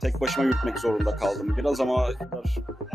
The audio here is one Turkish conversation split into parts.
tek başıma yürütmek zorunda kaldım biraz ama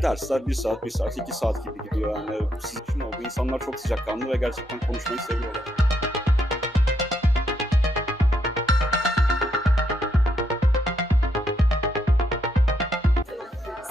dersler bir saat, bir saat, iki saat gibi gidiyor yani. Sizin için oldu. İnsanlar çok sıcakkanlı ve gerçekten konuşmayı seviyorlar.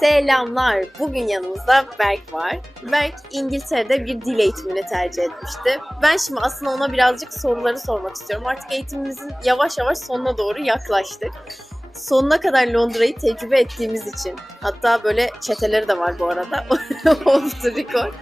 Selamlar. Bugün yanımızda Berk var. Berk İngiltere'de bir dil eğitimini tercih etmişti. Ben şimdi aslında ona birazcık soruları sormak istiyorum. Artık eğitimimizin yavaş yavaş sonuna doğru yaklaştık. Sonuna kadar Londra'yı tecrübe ettiğimiz için. Hatta böyle çeteleri de var bu arada. Off the record.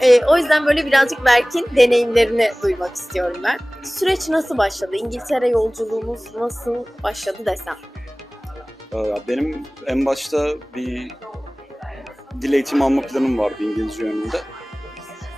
Ee, o yüzden böyle birazcık Berk'in deneyimlerini duymak istiyorum ben. Süreç nasıl başladı? İngiltere yolculuğumuz nasıl başladı desem. Ee, Benim en başta bir dil eğitimi alma planım vardı İngilizce yönünde.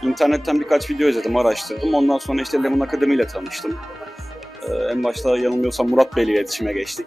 İnternetten birkaç video izledim, araştırdım. Ondan sonra işte Lemon Akademi ile tanıştım. Ee, En başta yanılmıyorsam Murat Bey ile iletişime geçtik.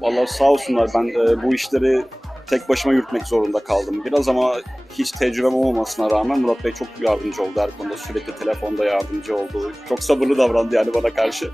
Vallahi sağ olsunlar ben e, bu işleri tek başıma yürütmek zorunda kaldım biraz ama hiç tecrübem olmamasına rağmen Murat Bey çok yardımcı oldu her konuda. Sürekli telefonda yardımcı oldu. Çok sabırlı davrandı yani bana karşı.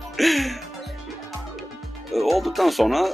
E, Olduktan sonra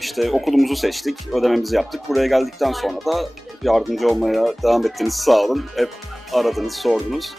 işte okulumuzu seçtik, ödememizi yaptık. Buraya geldikten sonra da yardımcı olmaya devam ettiniz sağ olun. Hep aradınız, sordunuz.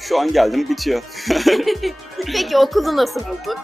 Şu an geldim, bitiyor. Peki okulu nasıl bulduk?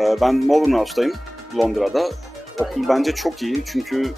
Ee, Ben Malvern House'dayım, Londra'da. Okul bence çok iyi çünkü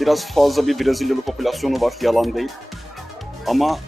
biraz fazla bir Brezilyalı popülasyonu var, yalan değil. Ama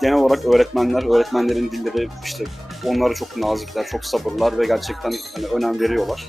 genel olarak öğretmenler, öğretmenlerin dilleri işte onlara çok nazikler, çok sabırlar ve gerçekten hani önem veriyorlar.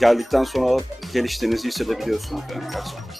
Geldikten sonra geliştiğinizi hissedebiliyorsunuz yani gerçekten.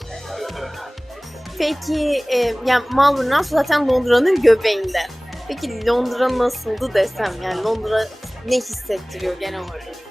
Peki e, yani Malvern House zaten Londra'nın göbeğinde. Peki Londra nasıldı desem yani Londra ne hissettiriyor genel olarak?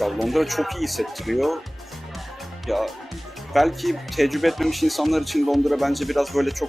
Ya Londra çok iyi hissettiriyor. Ya belki tecrübe etmemiş insanlar için Londra bence biraz böyle çok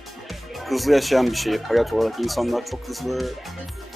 hızlı yaşayan bir şehir. Hayat olarak insanlar çok hızlı,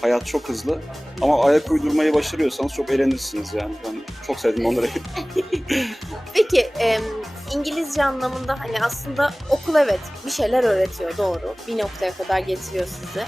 hayat çok hızlı. Ama ayak uydurmayı başarıyorsanız çok eğlenirsiniz yani. Ben çok sevdim Londra'yı. Peki e, İngilizce anlamında hani aslında okul evet bir şeyler öğretiyor doğru. Bir noktaya kadar getiriyor sizi.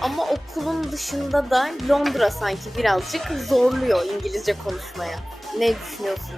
Ama okulun dışında da Londra sanki birazcık zorluyor İngilizce konuşmaya. Ne düşünüyorsun?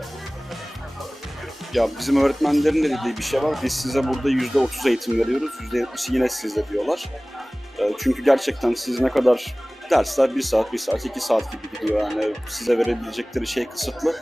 Ya bizim öğretmenlerin de dediği bir şey var. Biz size burada %30 eğitim veriyoruz. %70'i yine sizde diyorlar. Ee, Çünkü gerçekten siz ne kadar dersler bir saat, bir saat, iki saat gibi gidiyor. Yani size verebilecekleri şey kısıtlı.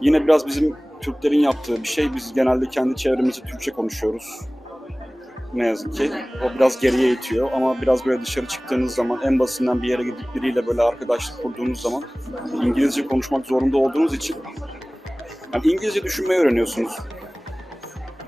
Yine biraz bizim Türklerin yaptığı bir şey. Biz genelde kendi çevremizde Türkçe konuşuyoruz. Ne yazık ki. O biraz geriye itiyor ama biraz böyle dışarı çıktığınız zaman en basitinden bir yere gidip biriyle böyle arkadaşlık kurduğunuz zaman İngilizce konuşmak zorunda olduğunuz için yani İngilizce düşünmeyi öğreniyorsunuz.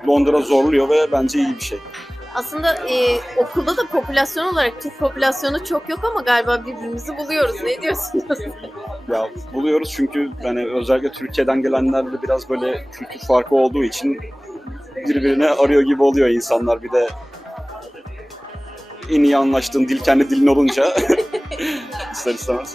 Londra zorluyor ve bence iyi bir şey. Aslında e, okulda da popülasyon olarak Türk popülasyonu çok yok ama galiba birbirimizi buluyoruz. Ne diyorsunuz? Ya buluyoruz çünkü yani özellikle Türkiye'den gelenlerle biraz böyle kültür farkı olduğu için birbirine arıyor gibi oluyor insanlar. Bir de en iyi anlaştığın dil kendi dilin olunca ister istemez.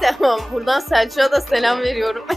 tamam buradan Selçuk'a da selam veriyorum.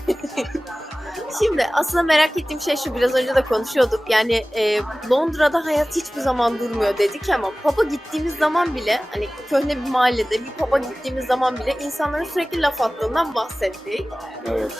Şimdi aslında merak ettiğim şey şu biraz önce de konuşuyorduk. Yani e, Londra'da hayat hiçbir zaman durmuyor dedik ama pub'a gittiğimiz zaman bile hani köhne bir mahallede bir pub'a gittiğimiz zaman bile insanların sürekli laf attığından bahsettik. Evet.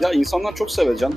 Ya insanlar çok sevecen.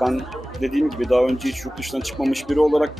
Ben dediğim gibi daha önce hiç yurt dışına çıkmamış biri olarak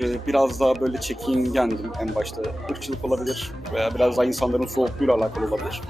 e, biraz daha böyle çekingendim en başta. Irkçılık olabilir veya biraz daha insanların soğukluğuyla alakalı olabilir.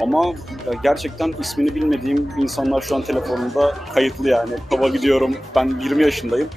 Ama ya gerçekten ismini bilmediğim insanlar şu an telefonumda kayıtlı yani. Kaba gidiyorum. Ben 20 yaşındayım.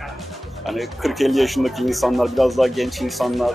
Hani 40-50 yaşındaki insanlar, biraz daha genç insanlar.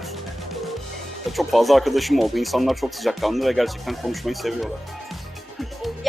Ya Çok fazla arkadaşım oldu. İnsanlar çok sıcakkanlı ve gerçekten konuşmayı seviyorlar.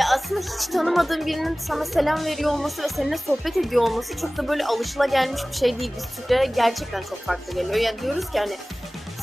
Ya aslında hiç tanımadığın birinin sana selam veriyor olması ve seninle sohbet ediyor olması çok da böyle alışılagelmiş bir şey değil. Biz Türklere gerçekten çok farklı geliyor. Yani diyoruz ki hani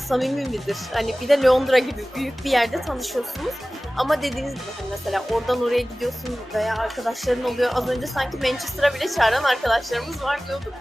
samimi midir? Hani bir de Londra gibi büyük bir yerde tanışıyorsunuz. Ama dediğiniz gibi hani mesela oradan oraya gidiyorsun veya arkadaşların oluyor. Az önce sanki Manchester'a bile çağıran arkadaşlarımız var diyorduk.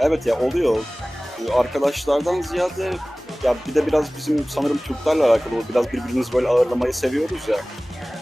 Evet ya oluyor. Ee, Arkadaşlardan ziyade ya bir de biraz bizim sanırım Türklerle alakalı. Biraz birbirimizi böyle ağırlamayı seviyoruz ya.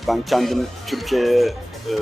Ben kendim Türkiye'ye e,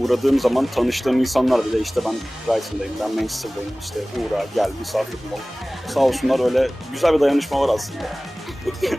uğradığım zaman tanıştığım insanlar bile işte ben Brighton'dayım, ben Manchester'dayım işte uğra, gel, misafirim ol. Sağ olsunlar öyle güzel bir dayanışma var aslında.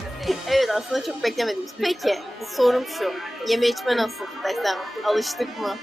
Evet aslında çok beklemediğimiz. Peki sorum şu. Yeme içme nasıl desem? Alıştık mı?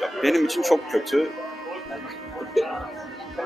Ya benim için çok kötü.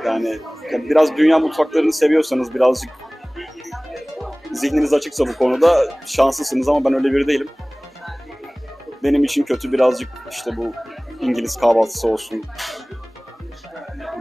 Yani ya biraz dünya mutfaklarını seviyorsanız birazcık zihniniz açıksa bu konuda şanslısınız ama ben öyle biri değilim. Benim için kötü birazcık işte bu İngiliz kahvaltısı olsun.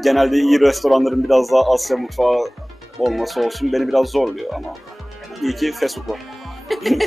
Genelde iyi restoranların biraz daha Asya mutfağı olması olsun beni biraz zorluyor ama iyi ki fast food var.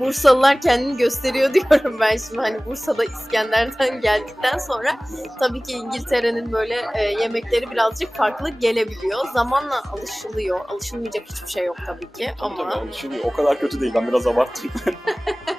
Bursalılar kendini gösteriyor diyorum ben şimdi. Hani Bursa'da İskender'den geldikten sonra tabii ki İngiltere'nin böyle e, yemekleri birazcık farklı gelebiliyor. Zamanla alışılıyor. Alışılmayacak hiçbir şey yok tabii ki Tabii ama alışılıyor. O kadar kötü değil ben biraz abarttım.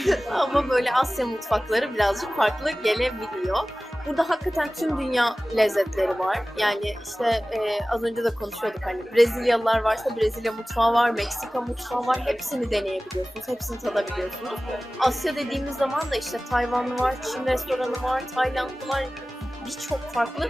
ama böyle Asya mutfakları birazcık farklı gelebiliyor. Burada hakikaten tüm dünya lezzetleri var. Yani işte e, az önce de konuşuyorduk hani Brezilyalılar varsa Brezilya mutfağı var, Meksika mutfağı var. Hepsini deneyebiliyorsunuz, hepsini tadabiliyorsunuz. Asya dediğimiz zaman da işte Tayvanlı var, Çin restoranı var, Taylandlı var. Birçok farklı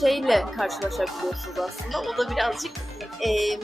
şeyle karşılaşabiliyorsunuz aslında. O da birazcık e,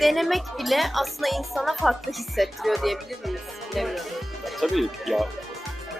denemek bile aslında insana farklı hissettiriyor diyebilir miyiz? Bilemiyorum. Tabii ya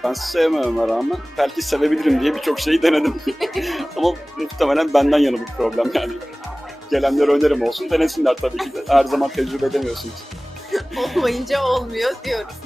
ben sevmememe rağmen belki sevebilirim diye birçok şeyi denedim. Ama muhtemelen benden yana bir problem yani. Gelenlere önerim olsun denesinler tabii ki de. Her zaman tecrübe edemiyorsunuz. Olmayınca olmuyor diyoruz.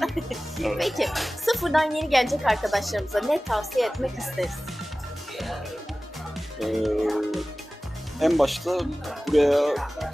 Evet. Peki sıfırdan yeni gelecek arkadaşlarımıza ne tavsiye etmek isteriz? Ee, en başta buraya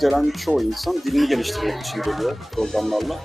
gelen çoğu insan dilini geliştirmek için geliyor programlarla.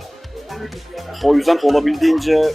O yüzden olabildiğince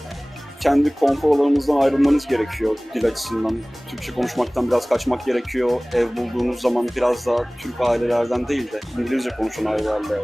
kendi konfor alanınızdan ayrılmanız gerekiyor dil açısından. Türkçe konuşmaktan biraz kaçmak gerekiyor. Ev bulduğunuz zaman biraz daha Türk ailelerden değil de İngilizce konuşan ailelerle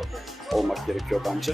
olmak gerekiyor bence.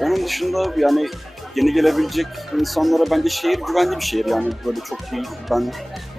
Onun dışında yani yeni gelebilecek insanlara bence şehir güvenli bir şehir yani böyle çok değil. Ben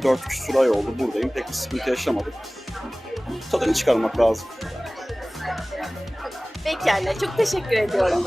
4 küsur ay oldu buradayım pek bir sıkıntı yaşamadım. Tadını çıkarmak lazım. Pekala çok teşekkür ediyorum.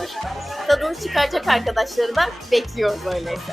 Tadını çıkaracak arkadaşları da bekliyoruz öyleyse.